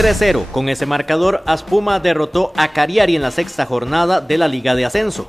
3-0. Con ese marcador, Aspuma derrotó a Cariari en la sexta jornada de la Liga de Ascenso.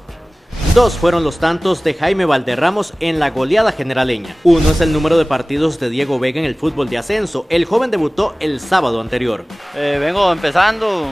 Dos fueron los tantos de Jaime Valderramos en la goleada generaleña. Uno es el número de partidos de Diego Vega en el fútbol de ascenso. El joven debutó el sábado anterior. Eh, vengo empezando,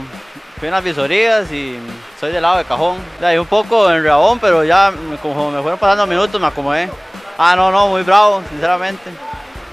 fui en las visorías y soy del lado de cajón. Hay un poco en rabón, pero ya como me fueron pasando minutos me acomodé. Ah, no, no, muy bravo, sinceramente,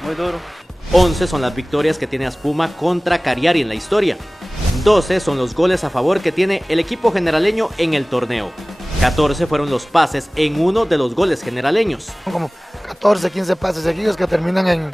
muy duro. 11 son las victorias que tiene Aspuma contra Cariari en la historia. 12 son los goles a favor que tiene el equipo generaleño en el torneo. 14 fueron los pases en uno de los goles generaleños. Como 14, 15 pases seguidos que terminan en,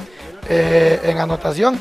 eh, anotación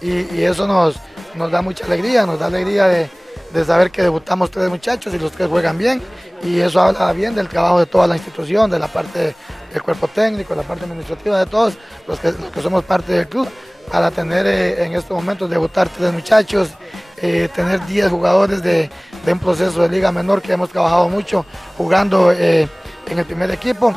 y, eso nos, nos da mucha alegría, nos da alegría de, de saber que debutamos tres muchachos y los tres juegan bien y eso habla bien del trabajo de toda la institución, de la parte del cuerpo técnico, la parte administrativa de todos los que, los que somos parte del club para tener eh, en estos momentos debutar tres muchachos, eh, tener 10 jugadores de, de, un proceso de liga menor que hemos trabajado mucho jugando eh, en el primer equipo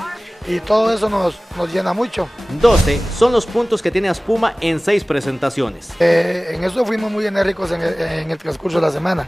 y todo eso nos, nos, llena mucho. 12 son los puntos que tiene Aspuma en seis presentaciones. en eso fuimos muy enérgicos en el, en el, transcurso de la semana,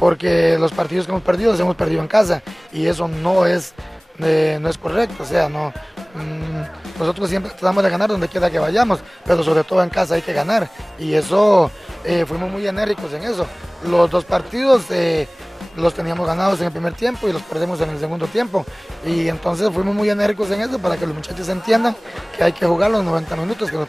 porque los partidos que hemos perdido los hemos perdido en casa y eso no es, no es correcto, o sea, no, mmm, nosotros siempre tratamos de ganar donde quiera que vayamos, pero sobre todo en casa hay que ganar y eso eh, fuimos muy enérgicos en eso. Los dos partidos eh, los teníamos ganados en el primer tiempo y los perdemos en el segundo tiempo. Y entonces fuimos muy enérgicos en eso para que los muchachos entiendan que hay que jugar los 90 minutos, que los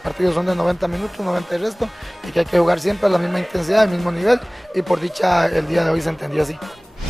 partidos son de 90 minutos, 90 y resto, y que hay que jugar siempre a la misma intensidad, al mismo nivel. Y por dicha, el día de hoy se entendió así.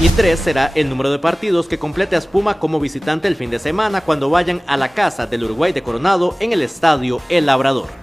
Y tres será el número de partidos que complete a Espuma como visitante el fin de semana cuando vayan a la casa del Uruguay de Coronado en el estadio El Labrador.